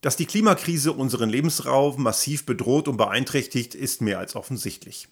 Dass die Klimakrise unseren Lebensraum massiv bedroht und beeinträchtigt, ist mehr als offensichtlich.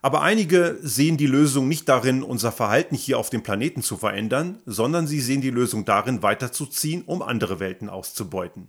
Aber einige sehen die Lösung nicht darin, unser Verhalten hier auf dem Planeten zu verändern, sondern sie sehen die Lösung darin, weiterzuziehen, um andere Welten auszubeuten.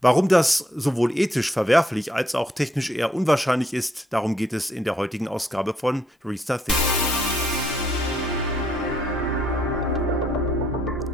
Warum das sowohl ethisch verwerflich als auch technisch eher unwahrscheinlich ist, darum geht es in der heutigen Ausgabe von Restart Thinking.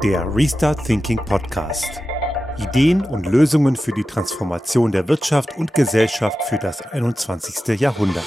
Der Restart Thinking Podcast. Ideen und Lösungen für die Transformation der Wirtschaft und Gesellschaft für das 21. Jahrhundert.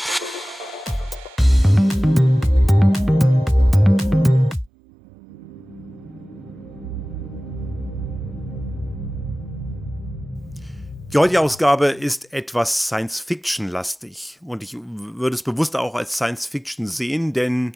Die heutige Ausgabe ist etwas Science-Fiction-lastig und ich würde es bewusst auch als Science-Fiction sehen, denn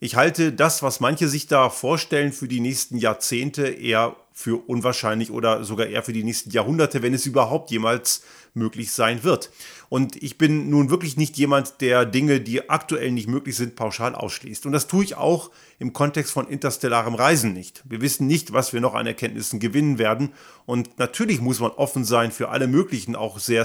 ich halte das, was manche sich da vorstellen für die nächsten Jahrzehnte, eher für unwahrscheinlich oder sogar eher für die nächsten Jahrhunderte, wenn es überhaupt jemals möglich sein wird. Und ich bin nun wirklich nicht jemand, der Dinge, die aktuell nicht möglich sind, pauschal ausschließt. Und das tue ich auch im Kontext von interstellarem Reisen nicht. Wir wissen nicht, was wir noch an Erkenntnissen gewinnen werden. Und natürlich muss man offen sein für alle möglichen, auch sehr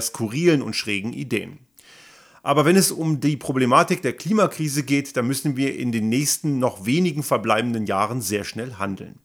skurrilen und schrägen Ideen. Aber wenn es um die Problematik der Klimakrise geht, dann müssen wir in den nächsten noch wenigen verbleibenden Jahren sehr schnell handeln.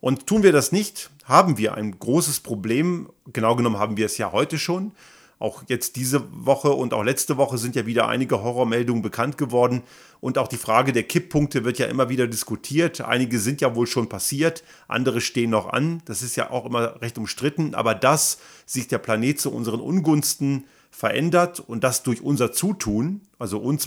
Und tun wir das nicht, haben wir ein großes Problem. Genau genommen haben wir es ja heute schon. Auch jetzt diese Woche und auch letzte Woche sind ja wieder einige Horrormeldungen bekannt geworden. Und auch die Frage der Kipppunkte wird ja immer wieder diskutiert. Einige sind ja wohl schon passiert, andere stehen noch an. Das ist ja auch immer recht umstritten. Aber dass sich der Planet zu unseren Ungunsten verändert und das durch unser Zutun, also uns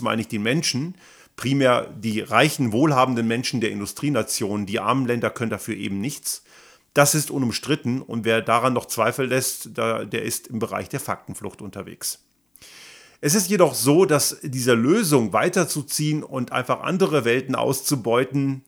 meine ich die Menschen, primär die reichen, wohlhabenden Menschen der Industrienationen, die armen Länder können dafür eben nichts. Das ist unumstritten und wer daran noch Zweifel lässt, der ist im Bereich der Faktenflucht unterwegs. Es ist jedoch so, dass diese Lösung weiterzuziehen und einfach andere Welten auszubeuten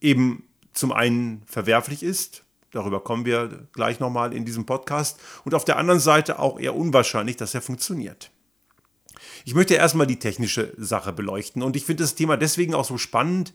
eben zum einen verwerflich ist, Darüber kommen wir gleich nochmal in diesem Podcast. Und auf der anderen Seite auch eher unwahrscheinlich, dass er funktioniert. Ich möchte erstmal die technische Sache beleuchten. Und ich finde das Thema deswegen auch so spannend,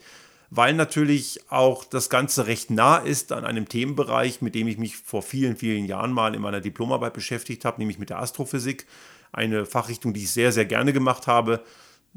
weil natürlich auch das Ganze recht nah ist an einem Themenbereich, mit dem ich mich vor vielen, vielen Jahren mal in meiner Diplomarbeit beschäftigt habe, nämlich mit der Astrophysik. Eine Fachrichtung, die ich sehr, sehr gerne gemacht habe.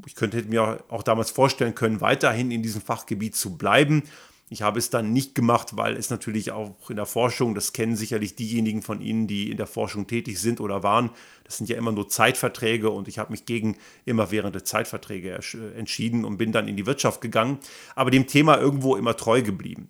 Ich könnte mir auch damals vorstellen können, weiterhin in diesem Fachgebiet zu bleiben. Ich habe es dann nicht gemacht, weil es natürlich auch in der Forschung, das kennen sicherlich diejenigen von Ihnen, die in der Forschung tätig sind oder waren, das sind ja immer nur Zeitverträge und ich habe mich gegen immerwährende Zeitverträge entschieden und bin dann in die Wirtschaft gegangen, aber dem Thema irgendwo immer treu geblieben.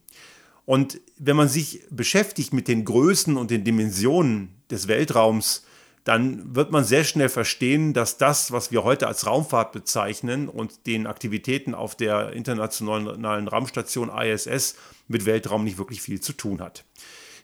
Und wenn man sich beschäftigt mit den Größen und den Dimensionen des Weltraums, dann wird man sehr schnell verstehen, dass das, was wir heute als Raumfahrt bezeichnen und den Aktivitäten auf der internationalen Raumstation ISS mit Weltraum nicht wirklich viel zu tun hat.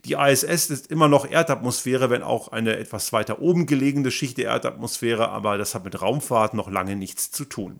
Die ISS ist immer noch Erdatmosphäre, wenn auch eine etwas weiter oben gelegene Schicht der Erdatmosphäre, aber das hat mit Raumfahrt noch lange nichts zu tun.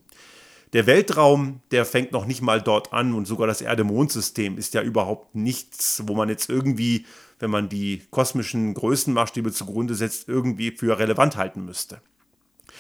Der Weltraum, der fängt noch nicht mal dort an und sogar das Erde-Mond-System ist ja überhaupt nichts, wo man jetzt irgendwie wenn man die kosmischen Größenmaßstäbe zugrunde setzt, irgendwie für relevant halten müsste.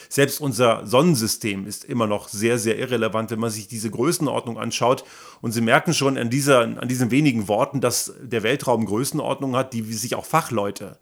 Selbst unser Sonnensystem ist immer noch sehr, sehr irrelevant, wenn man sich diese Größenordnung anschaut. Und Sie merken schon an, dieser, an diesen wenigen Worten, dass der Weltraum Größenordnung hat, die sich auch Fachleute,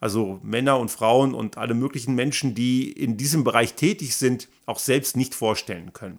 also Männer und Frauen und alle möglichen Menschen, die in diesem Bereich tätig sind, auch selbst nicht vorstellen können.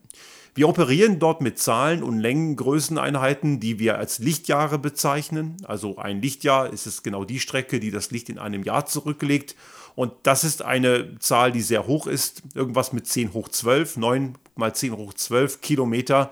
Wir operieren dort mit Zahlen und Längengrößeneinheiten, die wir als Lichtjahre bezeichnen. Also ein Lichtjahr ist es genau die Strecke, die das Licht in einem Jahr zurücklegt. Und das ist eine Zahl, die sehr hoch ist. Irgendwas mit 10 hoch 12, 9 mal 10 hoch 12 Kilometer.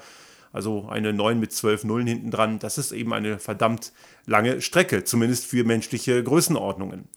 Also eine 9 mit 12 Nullen hinten dran. Das ist eben eine verdammt lange Strecke, zumindest für menschliche Größenordnungen.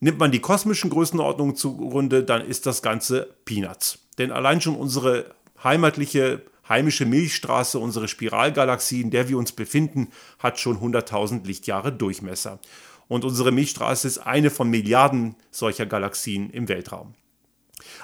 Nimmt man die kosmischen Größenordnungen zugrunde, dann ist das Ganze Peanuts. Denn allein schon unsere heimatliche, heimische Milchstraße, unsere Spiralgalaxie, in der wir uns befinden, hat schon 100.000 Lichtjahre Durchmesser. Und unsere Milchstraße ist eine von Milliarden solcher Galaxien im Weltraum.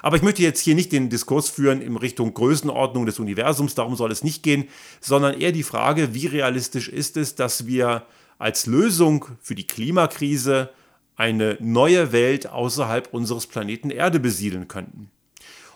Aber ich möchte jetzt hier nicht den Diskurs führen in Richtung Größenordnung des Universums, darum soll es nicht gehen, sondern eher die Frage, wie realistisch ist es, dass wir als Lösung für die Klimakrise eine neue Welt außerhalb unseres Planeten Erde besiedeln könnten.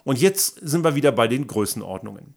Und jetzt sind wir wieder bei den Größenordnungen.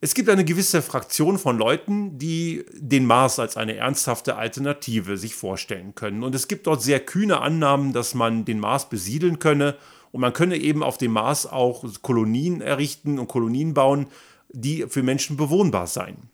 Es gibt eine gewisse Fraktion von Leuten, die den Mars als eine ernsthafte Alternative sich vorstellen können. Und es gibt dort sehr kühne Annahmen, dass man den Mars besiedeln könne und man könne eben auf dem Mars auch Kolonien errichten und Kolonien bauen, die für Menschen bewohnbar seien.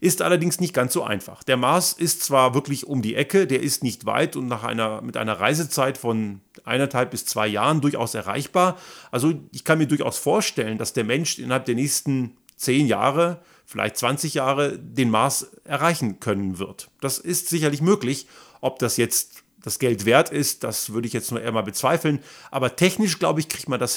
Ist allerdings nicht ganz so einfach. Der Mars ist zwar wirklich um die Ecke, der ist nicht weit und nach einer, mit einer Reisezeit von eineinhalb bis zwei Jahren durchaus erreichbar. Also ich kann mir durchaus vorstellen, dass der Mensch innerhalb der nächsten zehn Jahre, vielleicht 20 Jahre den Mars erreichen können wird. Das ist sicherlich möglich. Ob das jetzt das Geld wert ist, das würde ich jetzt nur eher mal bezweifeln. Aber technisch, glaube ich, kriegt man das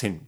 hin.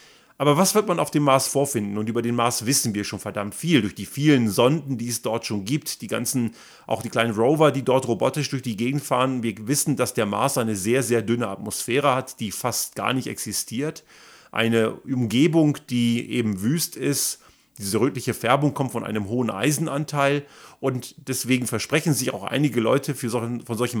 Aber was wird man auf dem Mars vorfinden? Und über den Mars wissen wir schon verdammt viel durch die vielen Sonden, die es dort schon gibt, die ganzen, auch die kleinen Rover, die dort robotisch durch die Gegend fahren. Wir wissen, dass der Mars eine sehr, sehr dünne Atmosphäre hat, die fast gar nicht existiert. Eine Umgebung, die eben wüst ist. Diese rötliche Färbung kommt von einem hohen Eisenanteil und deswegen versprechen sich auch einige Leute für solchen, von solchen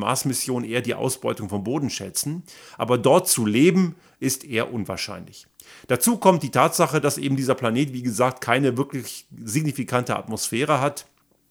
Mars-Missionen eher die Ausbeutung von Bodenschätzen. Aber dort zu leben ist eher unwahrscheinlich. Dazu kommt die Tatsache, dass eben dieser Planet, wie gesagt, keine wirklich signifikante Atmosphäre hat.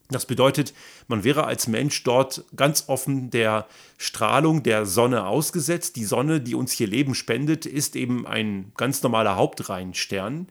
Das bedeutet, man wäre als Mensch dort ganz offen der Strahlung der Sonne ausgesetzt. Die Sonne, die uns hier Leben spendet, ist eben ein ganz normaler Hauptreihenstern.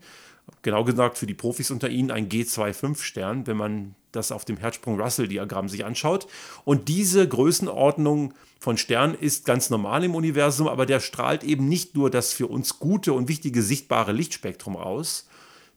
Genau gesagt für die Profis unter Ihnen ein G25-Stern, wenn man das auf dem Herzsprung-Russell-Diagramm sich anschaut. Und diese Größenordnung von Sternen ist ganz normal im Universum, aber der strahlt eben nicht nur das für uns gute und wichtige sichtbare Lichtspektrum aus,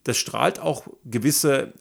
das strahlt auch gewisse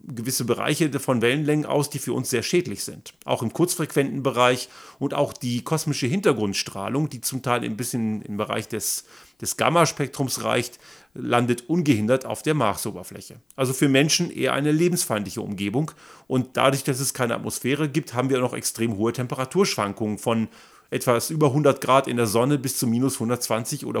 gewisse Bereiche von Wellenlängen aus, die für uns sehr schädlich sind. Auch im kurzfrequenten Bereich und auch die kosmische Hintergrundstrahlung, die zum Teil ein bisschen im Bereich des, des Gammaspektrums reicht, landet ungehindert auf der Marsoberfläche. Also für Menschen eher eine lebensfeindliche Umgebung. Und dadurch, dass es keine Atmosphäre gibt, haben wir noch extrem hohe Temperaturschwankungen von etwas über 100 Grad in der Sonne bis zu minus 120 oder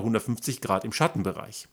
150 Grad im Schattenbereich.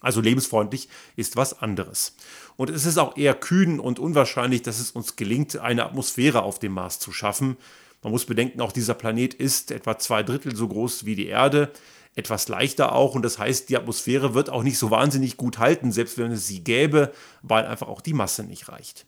Also lebensfreundlich ist was anderes. Und es ist auch eher kühn und unwahrscheinlich, dass es uns gelingt, eine Atmosphäre auf dem Mars zu schaffen. Man muss bedenken, auch dieser Planet ist etwa zwei Drittel so groß wie die Erde, etwas leichter auch. Und das heißt, die Atmosphäre wird auch nicht so wahnsinnig gut halten, selbst wenn es sie gäbe, weil einfach auch die Masse nicht reicht.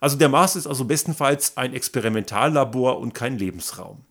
Also der Mars ist also bestenfalls ein Experimentallabor und kein Lebensraum.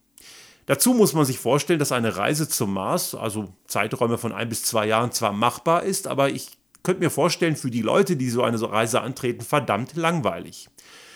Dazu muss man sich vorstellen, dass eine Reise zum Mars, also Zeiträume von ein bis zwei Jahren, zwar machbar ist, aber ich könnte mir vorstellen, für die Leute, die so eine Reise antreten, verdammt langweilig.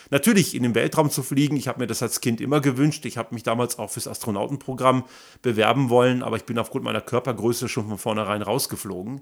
Natürlich in den Weltraum zu fliegen, ich habe mir das als Kind immer gewünscht. Ich habe mich damals auch fürs Astronautenprogramm bewerben wollen, aber ich bin aufgrund meiner Körpergröße schon von vornherein rausgeflogen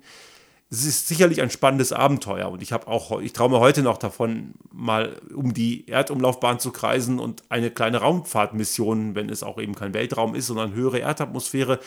es ist sicherlich ein spannendes Abenteuer und ich habe auch, ich traue mir heute noch davon, mal um die Erdumlaufbahn zu kreisen und eine kleine Raumfahrtmission, wenn es auch eben kein Weltraum ist, sondern höhere Erdatmosphäre,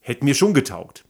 hätte mir schon getaugt.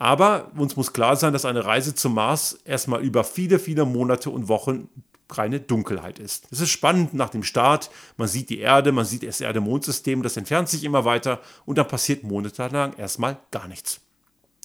Aber uns muss klar sein, dass eine Reise zum Mars erstmal über viele, viele Monate und Wochen reine Dunkelheit ist. Es ist spannend nach dem Start, man sieht die Erde, man sieht das Erde-Mond-System, das entfernt sich immer weiter und dann passiert monatelang erstmal gar nichts.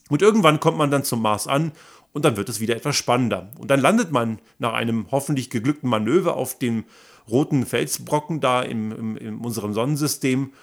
Und irgendwann kommt man dann zum Mars an und dann wird es wieder etwas spannender. Und dann landet man nach einem hoffentlich geglückten Manöver auf dem roten Felsbrocken da im, im, in unserem Sonnensystem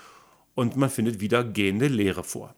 und man findet wieder gehende Leere vor.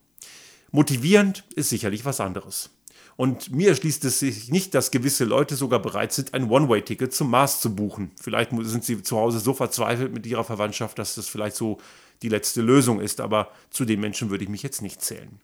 Motivierend ist sicherlich was anderes. Und mir erschließt es sich nicht, dass gewisse Leute sogar bereit sind, ein One-Way-Ticket zum Mars zu buchen. Vielleicht sind sie zu Hause so verzweifelt mit ihrer Verwandtschaft, dass das vielleicht so die letzte Lösung ist. Aber zu den Menschen würde ich mich jetzt nicht zählen.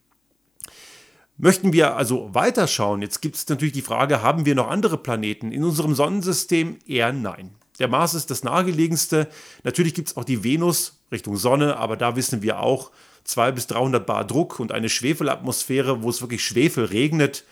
Möchten wir also weiterschauen, jetzt gibt es natürlich die Frage, haben wir noch andere Planeten in unserem Sonnensystem? Eher nein. Der Mars ist das nahegelegenste. Natürlich gibt es auch die Venus Richtung Sonne, aber da wissen wir auch 200 bis 300 Bar Druck und eine Schwefelatmosphäre, wo es wirklich Schwefel regnet.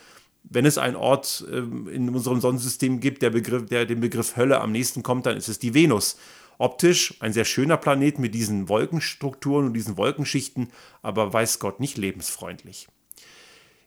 Wenn es einen Ort ähm, in unserem Sonnensystem gibt, der, Begriff, der dem Begriff Hölle am nächsten kommt, dann ist es die Venus. Optisch ein sehr schöner Planet mit diesen Wolkenstrukturen und diesen Wolkenschichten, aber weiß Gott nicht lebensfreundlich.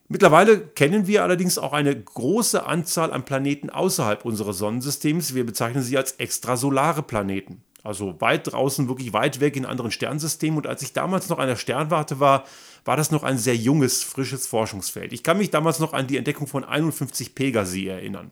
Mittlerweile kennen wir allerdings auch eine große Anzahl an Planeten außerhalb unseres Sonnensystems. Wir bezeichnen sie als extrasolare Planeten. Also weit draußen, wirklich weit weg in anderen Sternsystemen. Und als ich damals noch an der Sternwarte war, war das noch ein sehr junges, frisches Forschungsfeld. Ich kann mich damals noch an die Entdeckung von 51 Pegasi erinnern.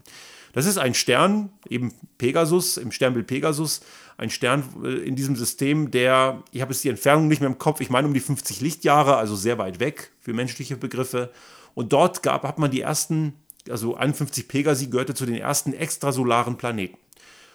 Das ist ein Stern, eben Pegasus, im Sternbild Pegasus, ein Stern äh, in diesem System, der, ich habe jetzt die Entfernung nicht mehr im Kopf, ich meine um die 50 Lichtjahre, also sehr weit weg für menschliche Begriffe. Und dort gab, hat man die ersten also 51 Pegasi gehörte zu den ersten extrasolaren Planeten.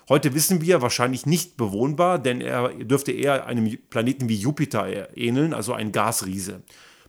Heute wissen wir, wahrscheinlich nicht bewohnbar, denn er dürfte eher einem Planeten wie Jupiter ähneln, also ein Gasriese.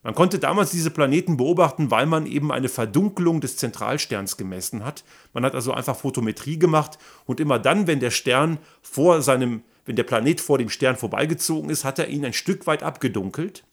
Man konnte damals diese Planeten beobachten, weil man eben eine Verdunkelung des Zentralsterns gemessen hat. Man hat also einfach Photometrie gemacht und immer dann, wenn der Stern vor seinem, wenn der Planet vor dem Stern vorbeigezogen ist, hat er ihn ein Stück weit abgedunkelt.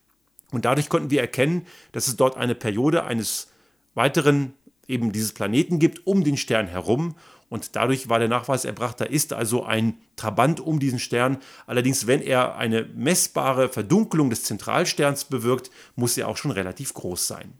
Und dadurch konnten wir erkennen, dass es dort eine Periode eines weiteren eben dieses Planeten gibt um den Stern herum und dadurch war der Nachweis erbracht, da ist also ein Trabant um diesen Stern. Allerdings, wenn er eine messbare Verdunkelung des Zentralsterns bewirkt, muss er auch schon relativ groß sein.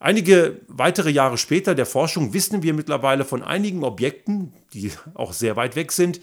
Einige weitere Jahre später der Forschung wissen wir mittlerweile von einigen Objekten, die auch sehr weit weg sind,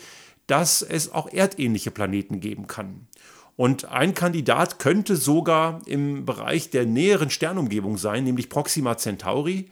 dass es auch erdähnliche Planeten geben kann. Und ein Kandidat könnte sogar im Bereich der näheren Sternumgebung sein, nämlich Proxima Centauri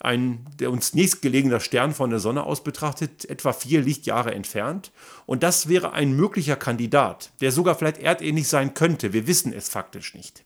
ein der uns nächstgelegener Stern von der Sonne aus betrachtet, etwa vier Lichtjahre entfernt. Und das wäre ein möglicher Kandidat, der sogar vielleicht erdähnlich sein könnte. Wir wissen es faktisch nicht.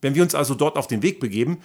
Wenn wir uns also dort auf den Weg begeben,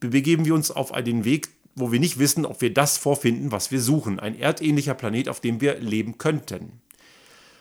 begeben wir uns auf den Weg, wo wir nicht wissen, ob wir das vorfinden, was wir suchen. Ein erdähnlicher Planet, auf dem wir leben könnten.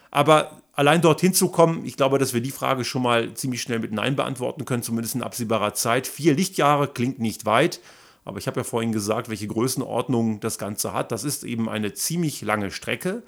Aber allein dorthin zu kommen, ich glaube, dass wir die Frage schon mal ziemlich schnell mit Nein beantworten können, zumindest in absehbarer Zeit. Vier Lichtjahre klingt nicht weit. Aber ich habe ja vorhin gesagt, welche Größenordnung das Ganze hat. Das ist eben eine ziemlich lange Strecke.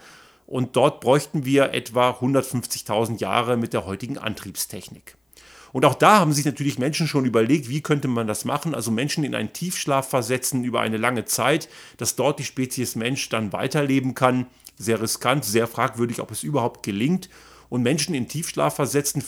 Und dort bräuchten wir etwa 150.000 Jahre mit der heutigen Antriebstechnik. Und auch da haben sich natürlich Menschen schon überlegt, wie könnte man das machen? Also Menschen in einen Tiefschlaf versetzen über eine lange Zeit, dass dort die Spezies Mensch dann weiterleben kann. Sehr riskant, sehr fragwürdig, ob es überhaupt gelingt und Menschen in Tiefschlaf versetzen,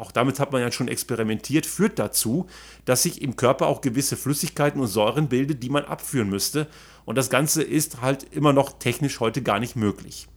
auch damit hat man ja schon experimentiert, führt dazu, dass sich im Körper auch gewisse Flüssigkeiten und Säuren bildet, die man abführen müsste. Und das Ganze ist halt immer noch technisch heute gar nicht möglich.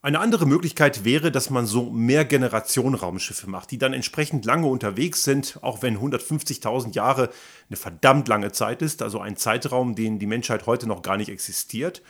Eine andere Möglichkeit wäre, dass man so mehr Generation Raumschiffe macht, die dann entsprechend lange unterwegs sind, auch wenn 150.000 Jahre eine verdammt lange Zeit ist, also ein Zeitraum, den die Menschheit heute noch gar nicht existiert.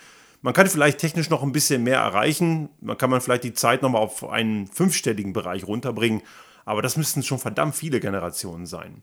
Man kann vielleicht technisch noch ein bisschen mehr erreichen. Man kann man vielleicht die Zeit nochmal auf einen fünfstelligen Bereich runterbringen. Aber das müssten schon verdammt viele Generationen sein.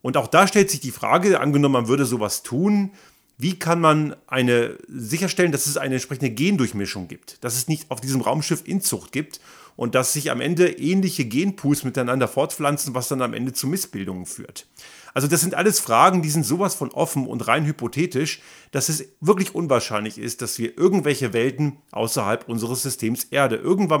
Und auch da stellt sich die Frage, angenommen, man würde sowas tun, wie kann man eine, sicherstellen, dass es eine entsprechende Gendurchmischung gibt, dass es nicht auf diesem Raumschiff Inzucht gibt und dass sich am Ende ähnliche Genpools miteinander fortpflanzen, was dann am Ende zu Missbildungen führt. Also das sind alles Fragen, die sind sowas von offen und rein hypothetisch, dass es wirklich unwahrscheinlich ist, dass wir irgendwelche Welten außerhalb unseres Systems Erde irgendwann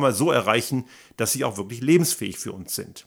mal so erreichen, dass sie auch wirklich lebensfähig für uns sind.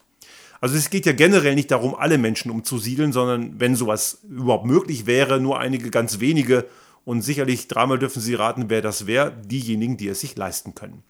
Also es geht ja generell nicht darum, alle Menschen umzusiedeln, sondern wenn sowas überhaupt möglich wäre, nur einige ganz wenige und sicherlich dreimal dürfen Sie raten, wer das wäre, diejenigen, die es sich leisten können.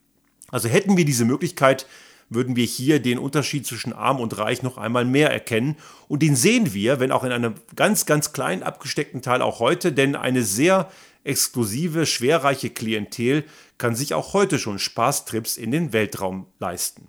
Also hätten wir diese Möglichkeit, würden wir hier den Unterschied zwischen arm und reich noch einmal mehr erkennen. Und den sehen wir, wenn auch in einem ganz, ganz kleinen abgesteckten Teil auch heute, denn eine sehr exklusive, schwerreiche Klientel kann sich auch heute schon Spaßtrips in den Weltraum leisten.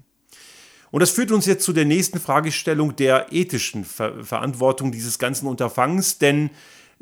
Und das führt uns jetzt zu der nächsten Fragestellung der ethischen Ver Verantwortung dieses ganzen Unterfangens, denn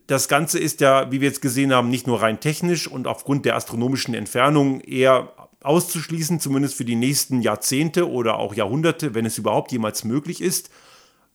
das Ganze ist ja, wie wir jetzt gesehen haben, nicht nur rein technisch und aufgrund der astronomischen Entfernung eher auszuschließen, zumindest für die nächsten Jahrzehnte oder auch Jahrhunderte, wenn es überhaupt jemals möglich ist.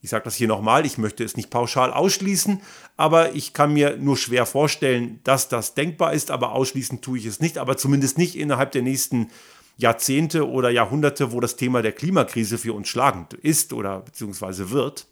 Ich sage das hier nochmal, ich möchte es nicht pauschal ausschließen, aber ich kann mir nur schwer vorstellen, dass das denkbar ist, aber ausschließen tue ich es nicht, aber zumindest nicht innerhalb der nächsten Jahrzehnte oder Jahrhunderte, wo das Thema der Klimakrise für uns schlagend ist oder beziehungsweise wird.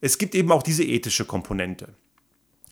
Es gibt eben auch diese ethische Komponente.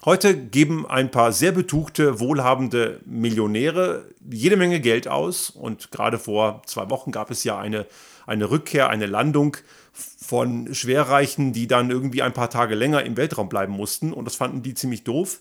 Heute geben ein paar sehr betuchte, wohlhabende Millionäre jede Menge Geld aus. Und gerade vor zwei Wochen gab es ja eine, eine Rückkehr, eine Landung von Schwerreichen, die dann irgendwie ein paar Tage länger im Weltraum bleiben mussten. Und das fanden die ziemlich doof.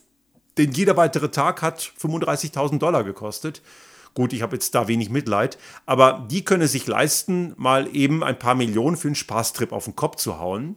Denn jeder weitere Tag hat 35.000 Dollar gekostet. Gut, ich habe jetzt da wenig Mitleid, aber die können es sich leisten, mal eben ein paar Millionen für einen Spaßtrip auf den Kopf zu hauen.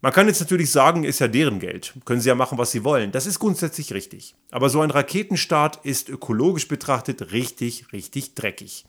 Man kann jetzt natürlich sagen, ist ja deren Geld. Können sie ja machen, was sie wollen. Das ist grundsätzlich richtig. Aber so ein Raketenstart ist ökologisch betrachtet richtig, richtig dreckig.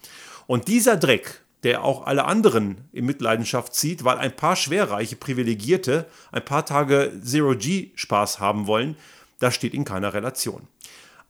Und dieser Dreck, der auch alle anderen in Mitleidenschaft zieht, weil ein paar schwerreiche Privilegierte ein paar Tage Zero-G-Spaß haben wollen, das steht in keiner Relation.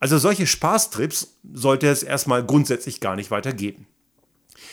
Also solche Spaßtrips sollte es erstmal grundsätzlich gar nicht weiter geben.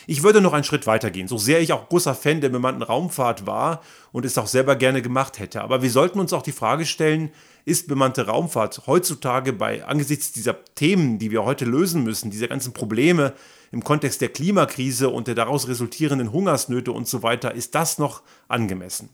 Ich würde noch einen Schritt weiter gehen, so sehr ich auch großer Fan der bemannten Raumfahrt war und es auch selber gerne gemacht hätte. Aber wir sollten uns auch die Frage stellen, ist bemannte Raumfahrt heutzutage bei angesichts dieser Themen, die wir heute lösen müssen, dieser ganzen Probleme im Kontext der Klimakrise und der daraus resultierenden Hungersnöte und so weiter, ist das noch angemessen?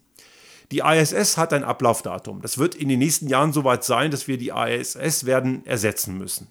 Die ISS hat ein Ablaufdatum. Das wird in den nächsten Jahren soweit sein, dass wir die ISS werden ersetzen müssen.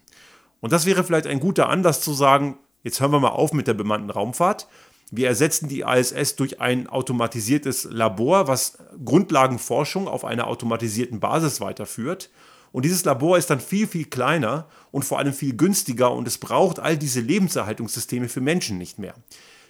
Und das wäre vielleicht ein guter Anlass zu sagen, jetzt hören wir mal auf mit der bemannten Raumfahrt. Wir ersetzen die ISS durch ein automatisiertes Labor, was Grundlagenforschung auf einer automatisierten Basis weiterführt. Und dieses Labor ist dann viel, viel kleiner und vor allem viel günstiger und es braucht all diese Lebenserhaltungssysteme für Menschen nicht mehr.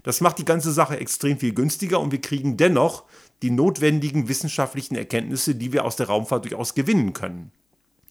Das macht die ganze Sache extrem viel günstiger und wir kriegen dennoch die notwendigen wissenschaftlichen Erkenntnisse, die wir aus der Raumfahrt durchaus gewinnen können.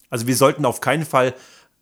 Also wir sollten auf keinen Fall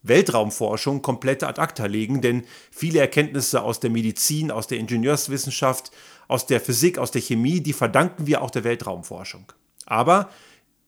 Weltraumforschung komplett ad acta legen, denn viele Erkenntnisse aus der Medizin, aus der Ingenieurswissenschaft, aus der Physik, aus der Chemie, die verdanken wir auch der Weltraumforschung. Aber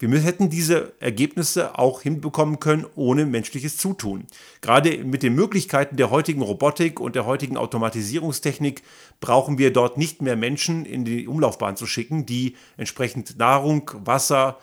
wir hätten diese Ergebnisse auch hinbekommen können ohne menschliches Zutun. Gerade mit den Möglichkeiten der heutigen Robotik und der heutigen Automatisierungstechnik brauchen wir dort nicht mehr Menschen in die Umlaufbahn zu schicken, die entsprechend Nahrung, Wasser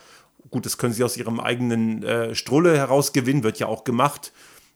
Gut, das können sie aus ihrem eigenen äh, Strulle herausgewinnen, wird ja auch gemacht.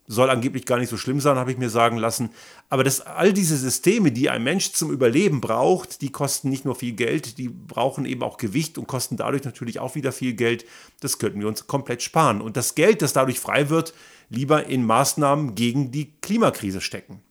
Soll angeblich gar nicht so schlimm sein, habe ich mir sagen lassen. Aber dass all diese Systeme, die ein Mensch zum Überleben braucht, die kosten nicht nur viel Geld, die brauchen eben auch Gewicht und kosten dadurch natürlich auch wieder viel Geld. Das könnten wir uns komplett sparen. Und das Geld, das dadurch frei wird, lieber in Maßnahmen gegen die Klimakrise stecken.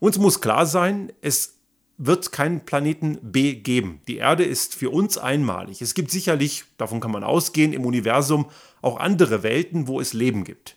Uns muss klar sein, es wird keinen Planeten B geben. Die Erde ist für uns einmalig. Es gibt sicherlich, davon kann man ausgehen, im Universum auch andere Welten, wo es Leben gibt.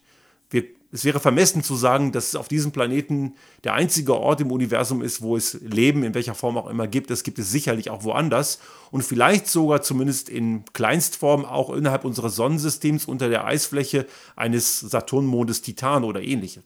Wir, es wäre vermessen zu sagen, dass es auf diesem Planeten der einzige Ort im Universum ist, wo es Leben in welcher Form auch immer gibt. Das gibt es sicherlich auch woanders und vielleicht sogar zumindest in Kleinstform auch innerhalb unseres Sonnensystems unter der Eisfläche eines Saturnmondes Titan oder ähnlichem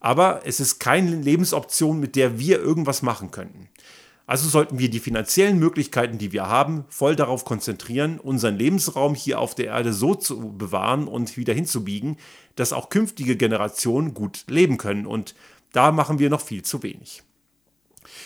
aber es ist keine Lebensoption, mit der wir irgendwas machen könnten. Also sollten wir die finanziellen Möglichkeiten, die wir haben, voll darauf konzentrieren, unseren Lebensraum hier auf der Erde so zu bewahren und wieder hinzubiegen, dass auch künftige Generationen gut leben können. Und da machen wir noch viel zu wenig.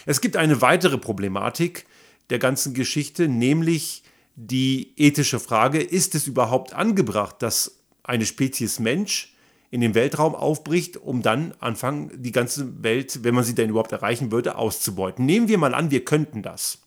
Es gibt eine weitere Problematik der ganzen Geschichte, nämlich die ethische Frage, ist es überhaupt angebracht, dass eine Spezies Mensch in den Weltraum aufbricht, um dann anfangen, die ganze Welt, wenn man sie denn überhaupt erreichen würde, auszubeuten. Nehmen wir mal an, wir könnten das.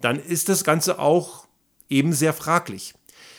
Dann ist das Ganze auch eben sehr fraglich.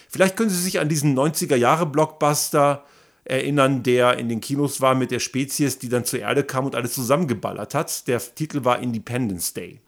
Vielleicht können Sie sich an diesen 90er-Jahre-Blockbuster erinnern, der in den Kinos war mit der Spezies, die dann zur Erde kam und alles zusammengeballert hat. Der Titel war Independence Day.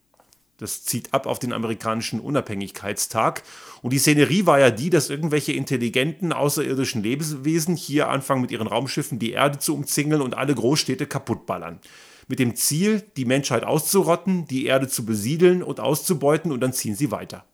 Das zieht ab auf den amerikanischen Unabhängigkeitstag. Und die Szenerie war ja die, dass irgendwelche intelligenten außerirdischen Lebewesen hier anfangen mit ihren Raumschiffen die Erde zu umzingeln und alle Großstädte kaputtballern. Mit dem Ziel, die Menschheit auszurotten, die Erde zu besiedeln und auszubeuten und dann ziehen sie weiter.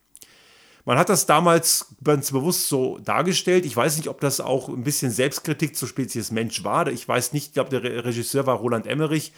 Man hat das damals ganz bewusst so dargestellt. Ich weiß nicht, ob das auch ein bisschen Selbstkritik zur Spezies Mensch war. Ich weiß nicht, ich glaube, der Regisseur war Roland Emmerich.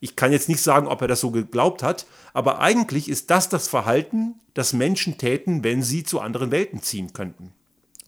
Ich kann jetzt nicht sagen, ob er das so geglaubt hat, aber eigentlich ist das das Verhalten, das Menschen täten, wenn sie zu anderen Welten ziehen könnten.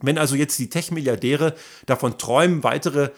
Wenn also jetzt die Tech-Milliardäre davon träumen, weitere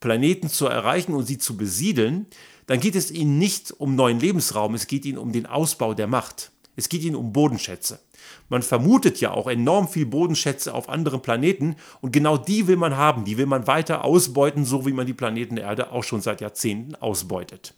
Planeten zu erreichen und sie zu besiedeln, dann geht es ihnen nicht um neuen Lebensraum, es geht ihnen um den Ausbau der Macht. Es geht ihnen um Bodenschätze. Man vermutet ja auch enorm viel Bodenschätze auf anderen Planeten und genau die will man haben, die will man weiter ausbeuten, so wie man die Planeten Erde auch schon seit Jahrzehnten ausbeutet.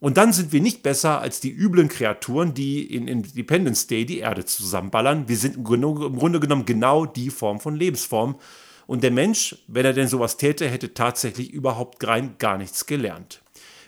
Und dann sind wir nicht besser als die üblen Kreaturen, die in Independence Day die Erde zusammenballern. Wir sind im Grunde genommen genau die Form von Lebensform. Und der Mensch, wenn er denn sowas täte, hätte tatsächlich überhaupt rein gar nichts gelernt.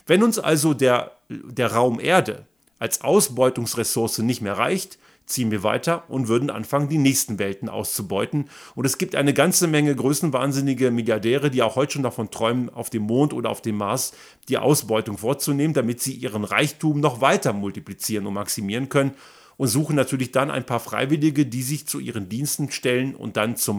Wenn uns also der, der Raum Erde als Ausbeutungsressource nicht mehr reicht, ziehen wir weiter und würden anfangen, die nächsten Welten auszubeuten. Und es gibt eine ganze Menge größenwahnsinnige Milliardäre, die auch heute schon davon träumen, auf dem Mond oder auf dem Mars die Ausbeutung vorzunehmen, damit sie ihren Reichtum noch weiter multiplizieren und maximieren können. Und suchen natürlich dann ein paar Freiwillige, die sich zu ihren Diensten stellen und dann zum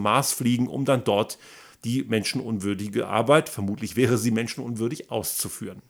Mars fliegen, um dann dort die menschenunwürdige Arbeit, vermutlich wäre sie menschenunwürdig, auszuführen.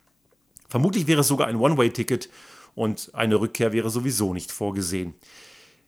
Vermutlich wäre es sogar ein One-Way-Ticket und eine Rückkehr wäre sowieso nicht vorgesehen.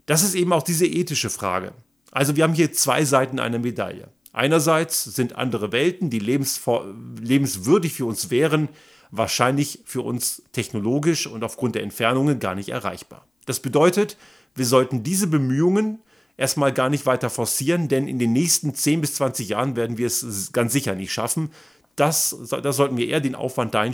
Das ist eben auch diese ethische Frage. Also wir haben hier zwei Seiten einer Medaille. Einerseits sind andere Welten, die lebenswürdig für uns wären, wahrscheinlich für uns technologisch und aufgrund der Entfernungen gar nicht erreichbar. Das bedeutet, wir sollten diese Bemühungen erstmal gar nicht weiter forcieren, denn in den nächsten 10 bis 20 Jahren werden wir es ganz sicher nicht schaffen. Das, da sollten wir eher den Aufwand dahin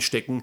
stecken,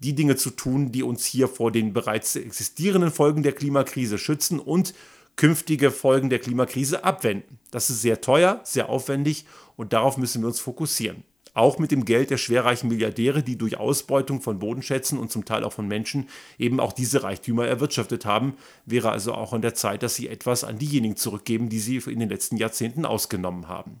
die Dinge zu tun, die uns hier vor den bereits existierenden Folgen der Klimakrise schützen und künftige Folgen der Klimakrise abwenden. Das ist sehr teuer, sehr aufwendig und darauf müssen wir uns fokussieren. Auch mit dem Geld der schwerreichen Milliardäre, die durch Ausbeutung von Bodenschätzen und zum Teil auch von Menschen eben auch diese Reichtümer erwirtschaftet haben, wäre also auch an der Zeit, dass sie etwas an diejenigen zurückgeben, die sie in den letzten Jahrzehnten ausgenommen haben.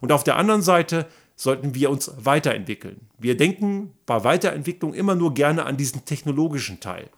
Und auf der anderen Seite sollten wir uns weiterentwickeln. Wir denken bei Weiterentwicklung immer nur gerne an diesen technologischen Teil,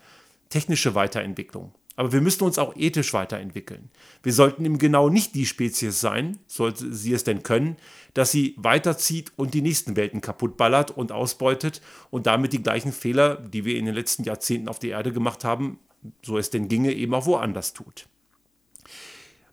technische Weiterentwicklung. Aber wir müssen uns auch ethisch weiterentwickeln. Wir sollten eben genau nicht die Spezies sein, sollte sie es denn können, dass sie weiterzieht und die nächsten Welten kaputtballert und ausbeutet und damit die gleichen Fehler, die wir in den letzten Jahrzehnten auf der Erde gemacht haben, so es denn ginge, eben auch woanders tut.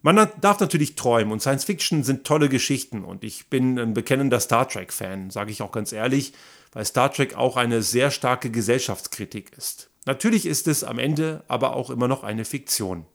Man darf natürlich träumen und Science Fiction sind tolle Geschichten und ich bin ein bekennender Star Trek-Fan, sage ich auch ganz ehrlich, weil Star Trek auch eine sehr starke Gesellschaftskritik ist. Natürlich ist es am Ende aber auch immer noch eine Fiktion.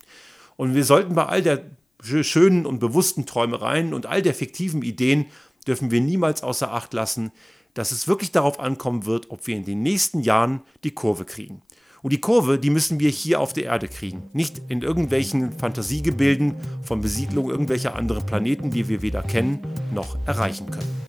Und wir sollten bei all der schönen und bewussten Träumereien und all der fiktiven Ideen dürfen wir niemals außer Acht lassen, dass es wirklich darauf ankommen wird, ob wir in den nächsten Jahren die Kurve kriegen. Und die Kurve, die müssen wir hier auf der Erde kriegen. Nicht in irgendwelchen Fantasiegebilden von Besiedlung irgendwelcher anderen Planeten, die wir weder kennen noch erreichen können.